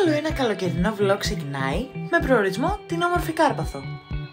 Άλλο ένα καλοκαιρινό vlog ξεκινάει με προορισμό την όμορφη Κάρπαθο.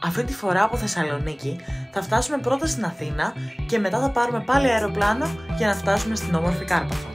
Αυτή τη φορά από Θεσσαλονίκη θα φτάσουμε πρώτα στην Αθήνα και μετά θα πάρουμε πάλι αεροπλάνο για να φτάσουμε στην όμορφη Κάρπαθο.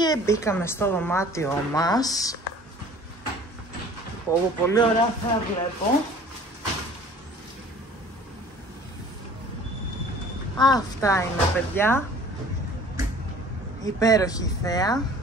Και μπήκαμε στο δωμάτιό μας. Πω, πολύ ωραία θα βλέπω. Αυτά είναι παιδιά. Υπέροχη θέα.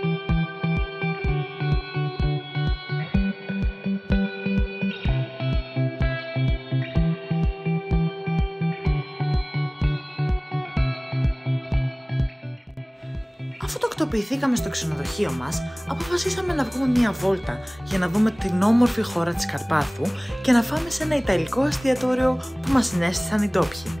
Αφού τοκτοποιηθήκαμε στο ξενοδοχείο μας, αποφασίσαμε να βγούμε μία βόλτα για να δούμε την όμορφη χώρα της Καρπάθου και να φάμε σε ένα ιταλικό εστιατόριο που μας συνέστησαν οι ντόπιοι.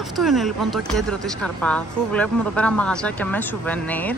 Αυτό είναι λοιπόν το κέντρο της Καρπάθου. Βλέπουμε εδώ πέρα μαγαζάκια με σουβενίρ.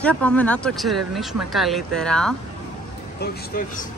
Για πάμε να το εξερευνήσουμε καλύτερα. Το έχεις, το έχεις.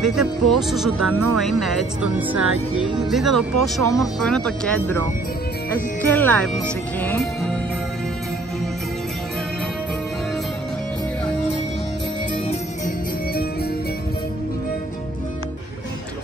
Δείτε πόσο ζωντανό είναι έτσι το νησάκι. Δείτε το πόσο όμορφο είναι το κέντρο. Έχει και live μουσική.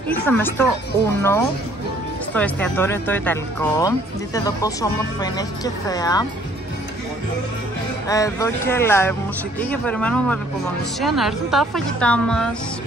Ήρθαμε στο Uno, στο εστιατόριο το Ιταλικό. Δείτε εδώ πόσο όμορφο είναι, έχει και θέα. Εδώ και live μουσική και περιμένουμε με υπομονησία να έρθουν τα φαγητά μας.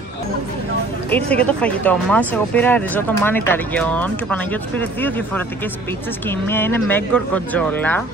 Ήρθε και το φαγητό μας, εγώ πήρα ριζότο μανιταριών και ο Παναγιώτης πήρε δύο διαφορετικές πίτσες και η μία είναι με γκορκοτζόλα.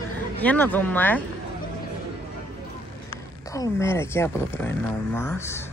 Για να δούμε. Καλημέρα και από το πρωινό μας.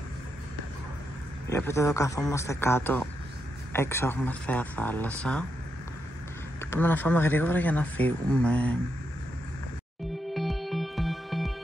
Βλέπετε εδώ καθόμαστε κάτω, έξω έχουμε θέα θάλασσα. Και πάμε να φάμε γρήγορα για να φύγουμε.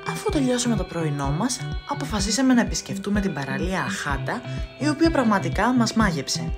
Αφού τελειώσαμε το πρωινό μας, αποφασίσαμε να επισκεφτούμε την παραλία Αχάντα, η οποία πραγματικά μας μάγεψε.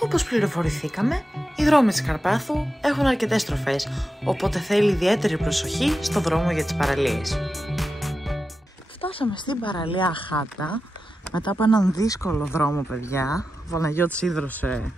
Όπως πληροφορηθήκαμε, οι δρόμοι της Καρπάθου έχουν αρκετές στροφές, οπότε θέλει ιδιαίτερη προσοχή στο δρόμο για τις παραλίες. Φτάσαμε στην παραλία Αχάντα, μετά από έναν δύσκολο δρόμο, παιδιά. Ο Παναγιώτης ίδρωσε,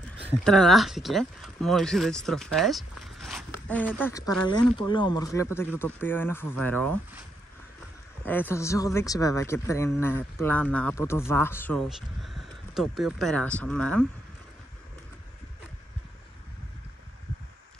τρελάθηκε, μόλις είδε τις στροφές. Ε, εντάξει, παραλία είναι πολύ όμορφη. Βλέπετε και το τοπίο είναι φοβερό. Ε, θα σας έχω δείξει βέβαια και πριν ε, πλάνα από το δάσος το οποίο περάσαμε.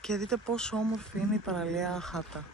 Και δείτε πόσο όμορφη είναι η παραλία Αχάτα.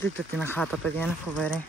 Δείτε την Αχάτα, παιδιά, είναι φοβερή.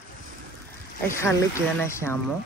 Έχει χαλίκι, δεν έχει άμμο.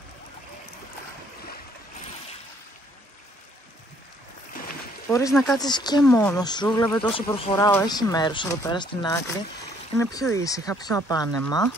Μπορείς να κάτσεις και μόνος σου, βλέπετε όσο προχωράω έχει μέρος εδώ πέρα στην άκρη. Είναι πιο ήσυχα, πιο απάνεμα.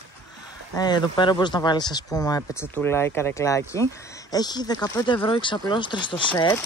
Ε, εδώ πέρα μπορείς να βάλεις ας πούμε πετσετούλα ή καρεκλάκι. Έχει 15 ευρώ εξαπλώστρες στο σετ,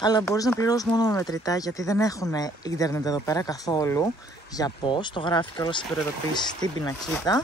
αλλά μπορείς να πληρώσεις μόνο με μετρητά γιατί δεν έχουν ίντερνετ εδώ πέρα καθόλου. Για πώς, το γράφει και όλα στην προειδοποίηση στην πινακίδα.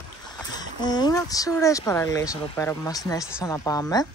Ε, είναι από τις ωραίες παραλίες εδώ πέρα που μας συνέστησαν να πάμε.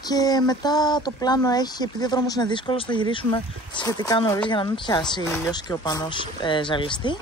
Και μετά το πλάνο έχει, επειδή ο δρόμος είναι δύσκολος, θα γυρίσουμε σχετικά νωρίς για να μην πιάσει ήλιος και ο πανός ε, ζαλιστεί.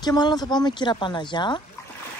Και μάλλον θα πάμε κύρα Παναγιά,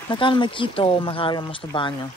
να κάνουμε εκεί το μεγάλο μας το μπάνιο.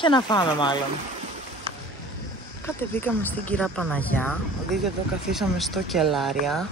Και να φάμε μάλλον. Κατεβήκαμε στην κύρα Παναγιά, δείτε εδώ καθίσαμε στο κελάρια.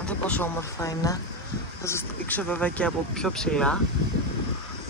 Δείτε πόσο όμορφα είναι. Θα σας την δείξω βέβαια και από πιο ψηλά.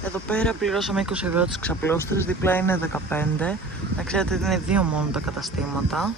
Εδώ πέρα πληρώσαμε 20 ευρώ τις ξαπλώστρες, διπλά είναι 15. Να ξέρετε ότι είναι δύο μόνο τα καταστήματα.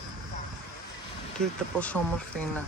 Και δείτε πόσο όμορφη είναι.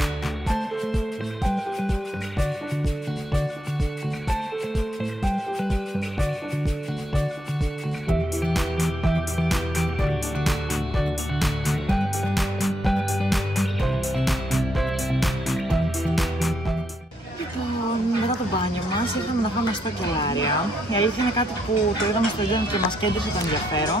Ήρθαμε να φάμε στο κελάρια. Η αλήθεια είναι κάτι που το είδαμε στο ίντερνετ και μας κέντρισε το ενδιαφέρον.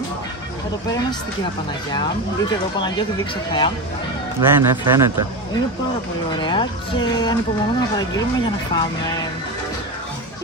Εδώ πέρα είμαστε στην κυρία Παναγιά. Δείτε εδώ, Παναγιώτης δείξε θέα. Ναι, ναι, φαίνεται. Είναι πάρα πολύ ωραία και ανυπομονούμε να παραγγείλουμε για να φάμε.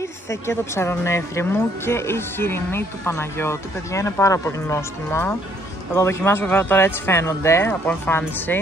Ήρθε και το ψαρονέφρι μου και η χοιρινή του Παναγιώτη. Παιδιά είναι πάρα πολύ νόστιμα. Θα το δοκιμάσουμε βέβαια τώρα έτσι φαίνονται από εμφάνιση.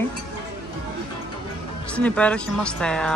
Στην υπέροχη μας θέα.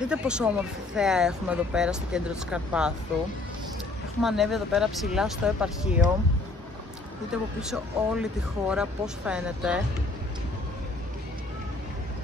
Δείτε πόσο όμορφη θέα έχουμε εδώ πέρα στο κέντρο της Καρπάθου. Έχουμε ανέβει εδώ πέρα ψηλά στο επαρχείο. Δείτε από πίσω όλη τη χώρα πώς φαίνεται.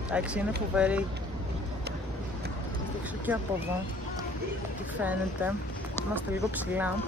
Εντάξει, είναι φοβερή. Θα δείξω και από εδώ τι φαίνεται. Είμαστε λίγο ψηλά.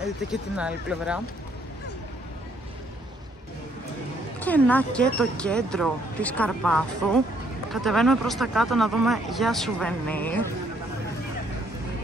Ε, δείτε και την άλλη πλευρά. Και να και το κέντρο της Καρπάθου. Κατεβαίνουμε προς τα κάτω να δούμε για σουβενίρ.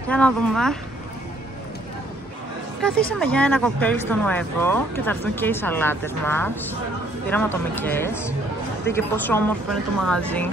Για να δούμε. Καθίσαμε για ένα κοκτέιλ στο Νοεβό και θα έρθουν και οι σαλάτες μας. Πήραμε ατομικές. Δείτε και πόσο όμορφο είναι το μαγαζί.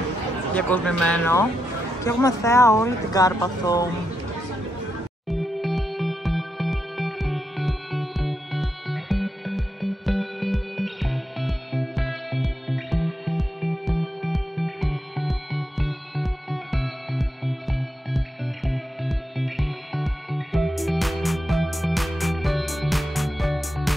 Διακοσμημένο. Και έχουμε θέα όλη την Κάρπαθο.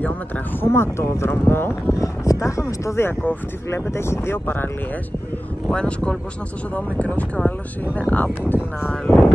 Χιλιόμετρα χωματόδρομο. Φτάσαμε στο διακόφτη. Βλέπετε έχει δύο παραλίες. Ο ένας κόλπος είναι αυτός εδώ μικρός και ο άλλος είναι από την άλλη.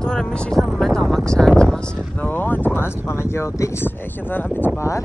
Τώρα εμείς ήρθαμε με το αμαξάκι μας εδώ. Ετοιμάζεται ο Παναγιώτης. Έχει εδώ ένα beach bar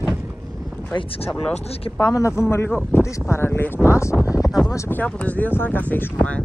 που έχει τις ξαπλώστρες και πάμε να δούμε λίγο τις παραλίες μας. Να δούμε σε ποια από τις δύο θα καθίσουμε.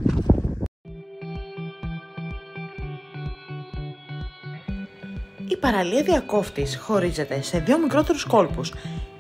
Παραλία Διακόφτης χωρίζεται σε δύο μικρότερους κόλπους.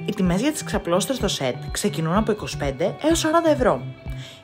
Οι τιμές για τις ξαπλώστρες στο σετ ξεκινούν από 25 έως 40 ευρώ.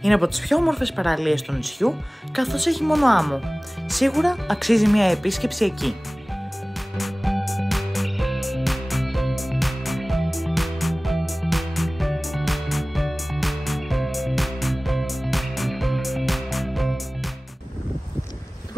Είναι από τις πιο όμορφες παραλίες του νησιού, καθώς έχει μόνο άμμο. Σίγουρα αξίζει μια επίσκεψη εκεί.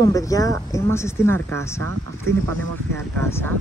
Λοιπόν, παιδιά, είμαστε στην Αρκάσα. Αυτή είναι η πανέμορφη Αρκάσα.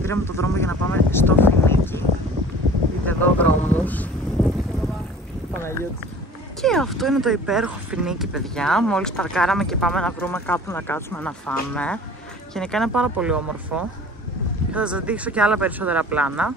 Πήραμε το δρόμο για να πάμε στο Φινίκι. Δείτε εδώ δρόμους. Παναγιώτης. Και αυτό είναι το υπέροχο Φινίκι, παιδιά. Μόλις παρκάραμε και πάμε να βρούμε κάπου να κάτσουμε να φάμε. Γενικά είναι πάρα πολύ όμορφο. Θα σας δείξω και άλλα περισσότερα πλάνα.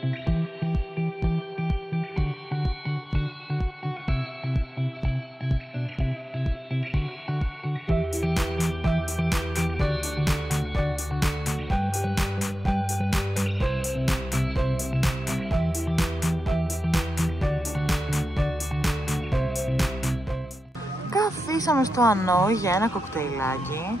Καθίσαμε στο Ανόη για ένα κοκτέιλάκι.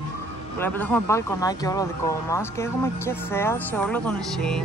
Βλέπετε έχουμε μπαλκονάκι όλο δικό μας και έχουμε και θέα σε όλο το νησί.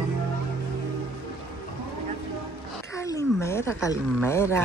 Καλημέρα, καλημέρα.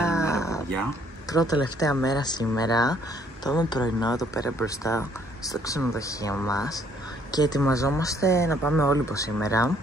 Γεια. Πρώτη τελευταία μέρα σήμερα. Το έχουμε πρωινό εδώ πέρα μπροστά στο ξενοδοχείο μας και ετοιμαζόμαστε να πάμε Όλυμπο σήμερα.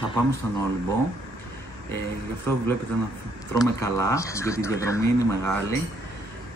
Θα πάμε στον Όλυμπο. Ε, γι' αυτό βλέπετε να τρώμε καλά, γιατί η διαδρομή είναι μεγάλη.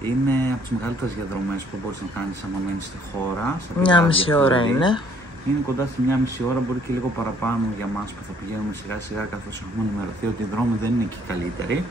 Είναι από τις μεγαλύτερες διαδρομές που μπορείς να κάνεις άμα μένεις στη χώρα. στα Μια πηγάδια μισή που ώρα δεις. είναι. Είναι κοντά στη μια μισή ώρα, μπορεί και λίγο παραπάνω για μας που θα πηγαίνουμε σιγά σιγά καθώς έχουμε ενημερωθεί ότι οι δρόμοι δεν είναι και οι καλύτεροι.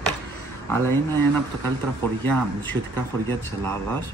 Αλλά είναι ένα από τα καλύτερα χωριά, νησιωτικά χωριά της Ελλάδας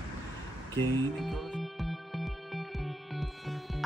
και είναι και όλες...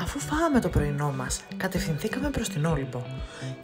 Αφού φάγαμε το πρωινό μας, κατευθυνθήκαμε προς την Όλυμπο.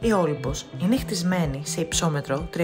Η Όλυμπος είναι χτισμένη σε υψόμετρο 310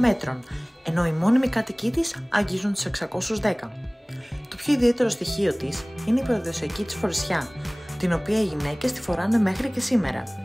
μέτρων, ενώ οι μόνιμοι κάτοικοί της αγγίζουν τους 610. Το πιο ιδιαίτερο στοιχείο της είναι η παραδοσιακή της φορεσιά, την οποία οι γυναίκες τη φοράνε μέχρι και σήμερα.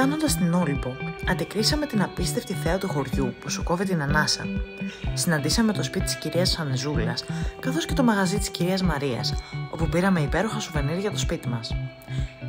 Φτάνοντα στην Όλυμπο, αντικρίσαμε την απίστευτη θέα του χωριού που σου κόβει την ανάσα. Συναντήσαμε το σπίτι της κυρίας Ανεζούλα, καθώς και το μαγαζί της κυρίας Μαρίας, όπου πήραμε υπέροχα σουβενίρ για το σπίτι μας.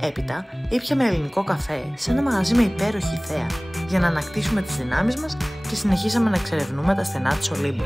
Έπειτα, ήπιαμε ελληνικό καφέ σε ένα μαγαζί με υπέροχη θέα, για να ανακτήσουμε τις δυνάμεις μας και συνεχίσαμε να εξερευνούμε τα στενά της Ολύμπου.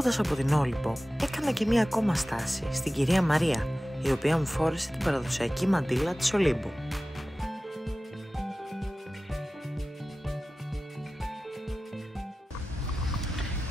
Φεύγοντας από την Όλυπο, έκανα και μία ακόμα στάση στην κυρία Μαρία, η οποία μου φόρεσε την παραδοσιακή μαντήλα της Ολύμπου.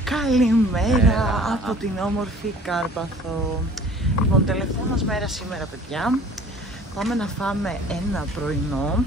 Καλημέρα από την όμορφη Κάρπαθο. Λοιπόν, τελευταία μας μέρα σήμερα, παιδιά. Πάμε να φάμε ένα πρωινό.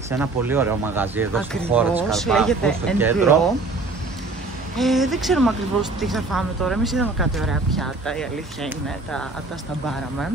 Σε ένα πολύ ωραίο μαγαζί εδώ στο Ακριβώς, χώρο της Καρπάθου, λέγεται στο Εν κέντρο. Πλώ. Ε, δεν ξέρουμε ακριβώς τι θα φάμε τώρα. Εμείς είδαμε κάτι ωραία πιάτα. Η αλήθεια είναι, τα, τα σταμπάραμε.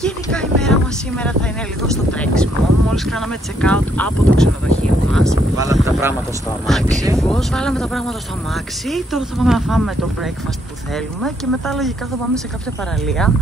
Γενικά η μέρα μας σήμερα θα είναι λίγο στο τρέξιμο. Μόλις κάναμε check out από το ξενοδοχείο μας. Βάλαμε τα πράγματα στο αμάξι. Ακριβώς, βάλαμε τα πράγματα στο αμάξι. Τώρα θα πάμε να φάμε το breakfast που θέλουμε και μετά λογικά θα πάμε σε κάποια παραλία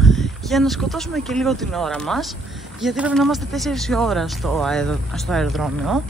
για να σκοτώσουμε και λίγο την ώρα μας. Γιατί πρέπει να είμαστε 4 η ώρα στο, αερο, στο αεροδρόμιο.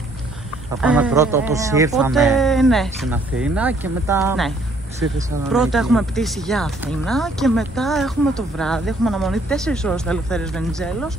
Θα πάμε Ε, πρώτα όπως ήρθαμε Οπότε, ναι. στην Αθήνα και μετά Ναι. στη Θεσσαλονίκη. Πρώτα έχουμε πτήσει για Αθήνα και μετά έχουμε το βράδυ, έχουμε αναμονή 4 ώρες στο Ελευθέριος Βενιζέλος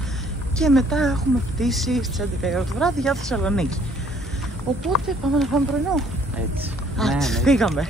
και μετά έχουμε πτήσει στις 11 η ώρα το βράδυ για Θεσσαλονίκη. Οπότε πάμε να φάμε πρωινό. Έτσι. Α, Ναι, ναι. φύγαμε.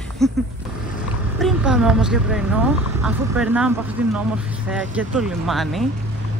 Πριν πάμε όμως για πρωινό, αφού περνάμε από αυτή την όμορφη θέα και το λιμάνι,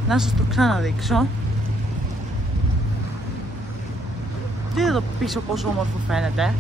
να σας το ξαναδείξω. Δείτε το πίσω πόσο όμορφο φαίνεται.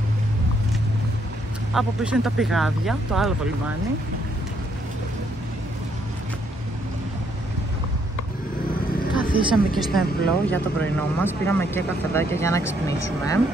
Από πίσω είναι τα πηγάδια, το άλλο το λιμάνι. Καθίσαμε και στο εμπλό για το πρωινό μας, πήραμε και καφεδάκια για να ξυπνήσουμε.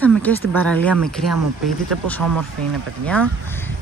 Ήρθαμε και στην παραλία Μικρή Αμοπή, δείτε πόσο όμορφη είναι παιδιά.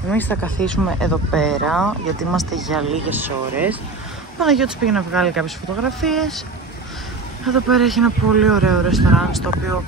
Εμείς θα καθίσουμε εδώ πέρα, γιατί είμαστε για λίγες ώρες. Ο Παναγιώτης πήγε να βγάλει κάποιες φωτογραφίες. Εδώ πέρα έχει ένα πολύ ωραίο ρεστοράν, στο οποίο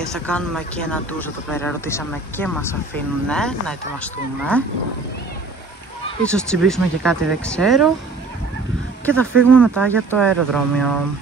ε, θα κάνουμε και ένα ντουζ εδώ πέρα. Ρωτήσαμε και μας αφήνουν να ετοιμαστούμε. Ίσως τσιμπήσουμε και κάτι, δεν ξέρω. Και θα φύγουμε μετά για το αεροδρόμιο.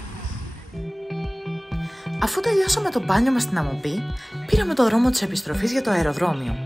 Αφού τελειώσαμε το μπάνιο μας στην Αμοπή, πήραμε το δρόμο της επιστροφής για το αεροδρόμιο.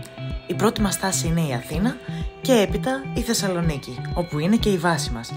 Η πρώτη μας στάση είναι η Αθήνα και έπειτα η Θεσσαλονίκη, όπου είναι και η βάση μας.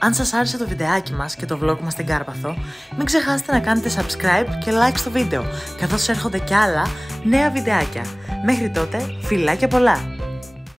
Αν σας άρεσε το βιντεάκι μας και το vlog μας στην Κάρπαθο, μην ξεχάσετε να κάνετε subscribe και like στο βίντεο, καθώς έρχονται κι άλλα νέα βιντεάκια. Μέχρι τότε, φιλάκια πολλά!